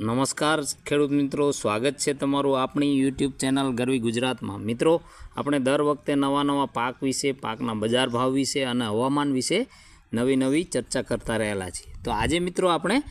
નમસ્કાર ખેડૂત મિત્રો, સ્વાગત છે તમારું આપણી યુટ્યુબ ચેનલ ગરવી ગુજરાતમાં. મિત્રો, આપણે દર વખતે નવા નવા પાક વિશે, પાકના બજાર ભાવ વિશે અને હવામાન વિશે નવી નવી ચર્ચા કરતા રહેલા છીએ. તો આજે મિત્રો આપણે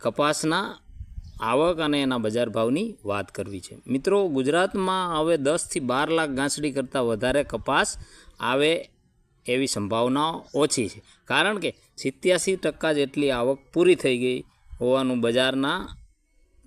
કપાસના આવક અને એના બજાર ભાવની વાત કરવી છે. મિત્રો, ગુજરાતમાં હવે દસથી બાર લાખ ગાંસડી કરતાં વધારે કપાસ આવે એવી સંભાવનાઓ ઓછી છે. કારણ કે સિત્યાસી ટકા જેટલી આવક પૂરી થઈ ગઈ હોવાનું બજારના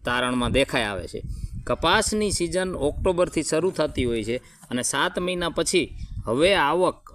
તારણમાં દેખાઈ આવે છે. કપાસની સિઝન ઓક્ટોબરથી શરૂ થતી હોય છે અને સાત મહિના પછી હવે આવક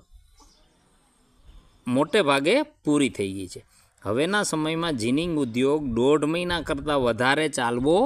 મોટે ભાગે પૂરી થઈ ગઈ છે. હવેના સમયમાં જીનિંગ ઉદ્યોગ દોઢ મહિના કરતાં વધારે ચાલવો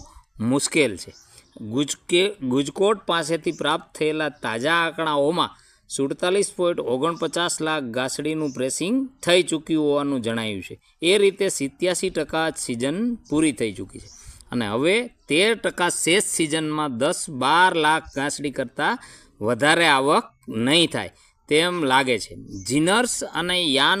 મુશ્કેલ છે. ગુજકે ગુજકોટ પાસેથી પ્રાપ્ત થયેલા તાજા આંકડાઓમાં સુડતાલીસ પોઈન્ટ ઓગણપચાસ લાખ ગાસડીનું પ્રેસિંગ થઈ ચૂક્યું હોવાનું જણાયું છે. એ રીતે સિત્યાસી ટકા સિઝન પૂરી થઈ ચૂકી છે. અને હવે તેર ટકા શેષ સિઝનમાં દસ બાર લાખ ગાંસડી કરતાં વધારે આવક નહીં થાય તેમ લાગે છે. જીનર્સ અને યાન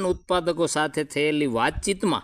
ઉત્પાદકો સાથે થયેલી વાતચીતમાં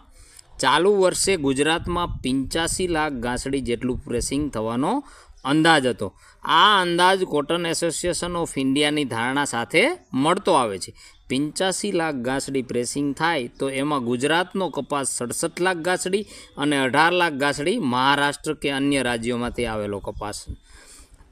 ચાલુ વર્ષે ગુજરાતમાં પંચ્યાસી લાખ ગાંસડી જેટલું પ્રેસિંગ થવાનો અંદાજ હતો. આ અંદાજ કોટન એસોસિએશન ઓફ ઇન્ડિયાની ધારણા સાથે મળતો આવે છે. પંચ્યાસી લાખ ગાંસડી પ્રેસિંગ થાય તો એમાં ગુજરાતનો કપાસ સડસઠ લાખ ગાંસડી અને અઢાર લાખ ગાંસડી મહારાષ્ટ્ર કે અન્ય રાજ્યોમાંથી આવેલો કપાસ.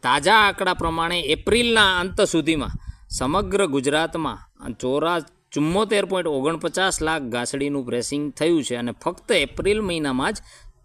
તાજા આંકડા પ્રમાણે એપ્રિલના અંત સુધીમાં સમગ્ર ગુજરાતમાં ચોરા ચુમ્મોતેર પોઈન્ટ ઓગણપચાસ લાખ ગાંસડીનું પ્રેસિંગ થયું છે અને ફક્ત એપ્રિલ મહિનામાં જ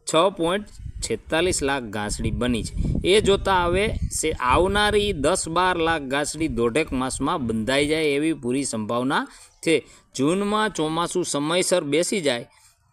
છ પોઈન્ટ છેતાલીસ લાખ ઘાસડી બની છે. એ જોતાં હવે સે આવનારી દસ બાર લાખ ઘાસડી દોઢેક માસમાં બંધાઈ જાય એવી પૂરી સંભાવના છે. જૂનમાં ચોમાસું સમયસર બેસી જાય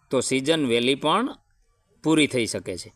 તો સિઝન વહેલી પણ પૂરી થઈ શકે છે.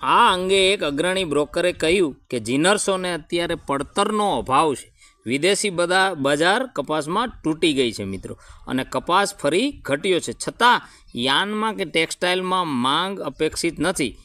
આ અંગે એક અગ્રણી બ્રોકરે કહ્યું કે જીનર્સોને અત્યારે પડતરનો અભાવ છે. વિદેશી બધા બજાર કપાસમાં તૂટી ગઈ છે મિત્રો. અને કપાસ ફરી ઘટ્યો છે. છતાં યાનમાં કે ટેક્સટાઇલમાં માંગ અપેક્ષિત નથી.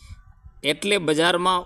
એટલે બજારમાં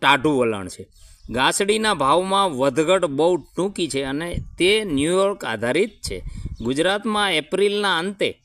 ટાઢું વલણ છે. ગાસડીના ભાવમાં વધઘટ બહુ ટૂંકી છે અને તે ન્યૂયોર્ક આધારિત છે. ગુજરાતમાં એપ્રિલના અંતે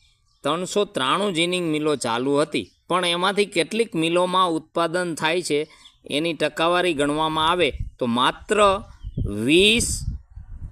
ત્રણસો ત્રાણું જીનિંગ મિલો ચાલુ હતી. પણ એમાંથી કેટલીક મિલોમાં ઉત્પાદન થાય છે એની ટકાવારી ગણવામાં આવે તો માત્ર વીસ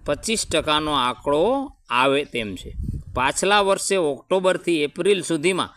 પચીસ ટકાનો આંકડો આવે તેમ છે. પાછલા વર્ષે ઓક્ટોબરથી એપ્રિલ સુધીમાં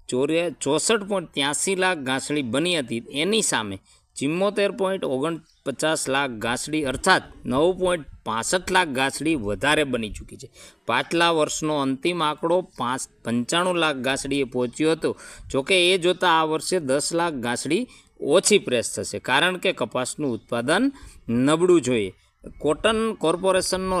ચોરે, ચોસઠ પોઈન્ટ ત્યાંસી લાખ ઘાસડી બની હતી. એની સામે ચિમ્મોતેર પોઈન્ટ ઓગણપચાસ લાખ ઘાસડી અર્થાત નવ પોઈન્ટ પાસઠ લાખ ઘાસડી વધારે બની ચૂકી છે. પાછલા વર્ષનો અંતિમ આંકડો પાંચ, પંચાણું લાખ ઘાસડીએ પહોંચ્યો હતો. જોકે એ જોતાં આ વર્ષે દસ લાખ ઘાસડી ઓછી પ્રેસ થશે. કારણ કે કપાસનું ઉત્પાદન નબળું જોઈએ. કોટન કોર્પોરેશનનો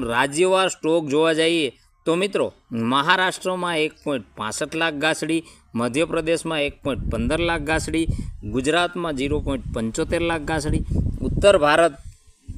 રાજ્યવાર સ્ટોક જોવા જઈએ તો મિત્રો, મહારાષ્ટ્રમાં એક પોઈન્ટ પાસઠ લાખ ગાસડી મધ્યપ્રદેશમાં એક પોઈન્ટ પંદર લાખ ગાસડી ગુજરાતમાં ઝીરો પોઈન્ટ પંચોતેર લાખ ગાસડી ઉત્તર ભારત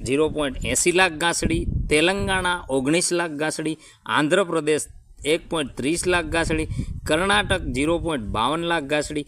ઝીરો પોઈન્ટ એંસી લાખ ગાંસડી તેલંગાણા ઓગણીસ લાખ ગાસડી આંધ્રપ્રદેશ એક પોઈન્ટ ત્રીસ લાખ ગાંસડી કર્ણાટક ઝીરો પોઈન્ટ બાવન લાખ ગાસડી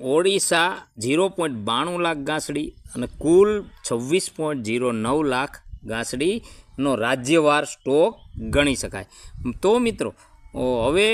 ઓડિશા ઝીરો પોઈન્ટ બાણું લાખ ગાંસડી અને કુલ છવ્વીસ પોઈન્ટ ઝીરો નવ લાખ ગાંસડીનો રાજ્યવાર સ્ટોક ગણી શકાય. તો મિત્રો હવે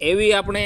એવી આપણે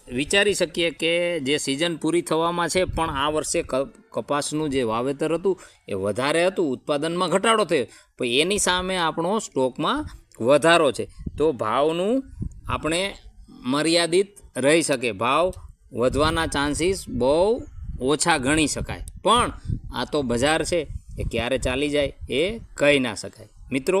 વિચારી શકીએ કે જે સિઝન પૂરી થવામાં છે, પણ આ વર્ષે કપાસનું જે વાવેતર હતું, એ વધારે હતું, ઉત્પાદનમાં ઘટાડો થયો. પણ એની સામે આપણો સ્ટોકમાં વધારો છે. તો ભાવનું આપણે મર્યાદિત રહી શકે. ભાવ વધવાના ચાન્સીસ બહુ ઓછા ગણી શકાય. પણ આ તો બજાર છે એ ક્યારે ચાલી જાય એ કહી ના શકાય. મિત્રો,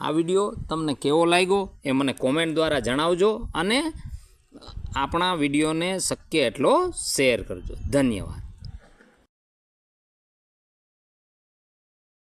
આ વીડિયો તમને કેવો લાગ્યો એ મને કોમેન્ટ દ્વારા જણાવજો અને આપણા વિડીયોને શક્ય એટલો શેર કરજો. ધન્યવાદ.